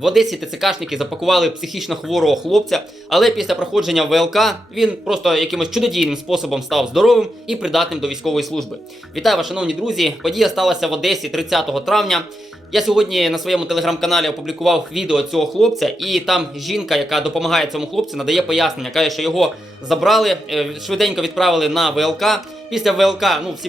В Одесі ТЦКшники запакували психічно хворого хлопця, але після проходження ВЛК він просто якимось чудодійним способом став здоровим і придатним до військової служби. Вітаю вас, шановні друзі! Подія сталася в Одесі 30 травня. Я сьогодні на своєму телеграм-каналі опублікував відео цього хлопця, і там жінка, яка допомагає цьому хлопцю, надає пояснення, каже, що його забрали, е, швиденько відправили на ВЛК. Після ВЛК, ну всі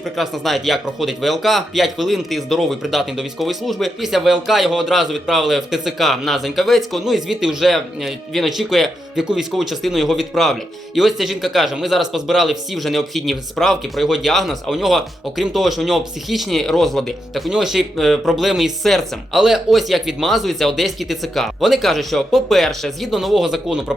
прекрасно знають, як проходить ВЛК. 5 хвилин ти здоровий, придатний до військової служби. Після ВЛК його одразу відправили в ТЦК на Занькавецьку. Ну і звідти вже е, він очікує, в яку військову частину його відправлять. І ось ця жінка каже: ми зараз позбирали всі вже необхідні справки про його діагноз. А у нього, окрім того, що у нього психічні розлади, так у нього ще й е, проблеми із серцем. Але ось як відмазується одеський ТЦК. Вони кажуть, що по-перше, згідно нового закону про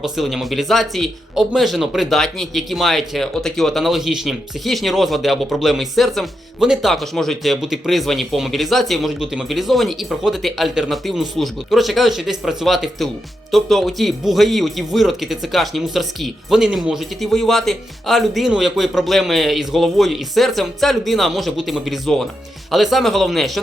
посилення мобілізації, обмежено придатні, які мають е, отакі от аналогічні психічні розлади або проблеми із серцем. Вони також можуть е, бути призвані по мобілізації, можуть бути мобілізовані і проходити альтернативну службу. Коротше кажучи, десь працювати в тилу. Тобто, оті бугаї, оті виродки ТЦКшні, мусорські, вони не можуть іти воювати. А людину, у якої проблеми із головою і серцем, ця людина може бути мобілізована. Але саме головне, що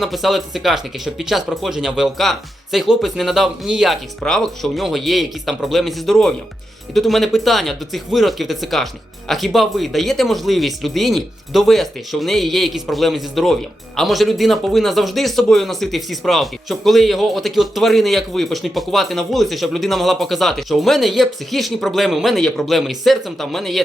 написали ТЦКшники, що під час проходження ВЛК цей хлопець не надав ніяких справок, що у нього є якісь там проблеми зі здоров'ям. І тут у мене питання до цих виродків ТЦКшних. А хіба ви даєте можливість людині довести, що в неї є якісь проблеми зі здоров'ям? А може людина повинна завжди з собою носити всі справки, щоб коли його отакі от тварини, як ви, почнуть пакувати на вулиці, людина могла показати, що у мене є психічні проблеми, у мене є проблеми із серцем, там у мене є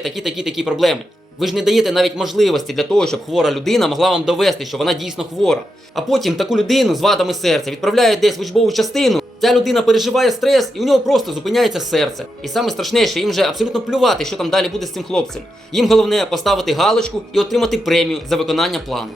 такі, такі, такі проблеми. Ви ж не даєте навіть можливості для того, щоб хвора людина могла вам довести, що вона дійсно хвора. А потім таку людину з вадами серця відправляють десь в учбову частину. Ця людина переживає стрес, і у нього просто зупиняється серце. І саме страшне, що їм вже абсолютно плювати, що там далі буде з цим хлопцем. Їм головне поставити галочку і отримати премію за виконання плану.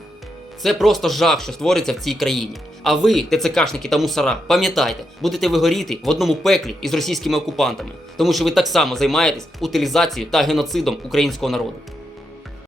Це просто жах, що створиться в цій країні. А ви, ТЦКшники та мусора, пам'ятайте, будете ви горіти в одному пеклі із російськими окупантами, тому що ви так само займаєтесь утилізацією та геноцидом українського народу.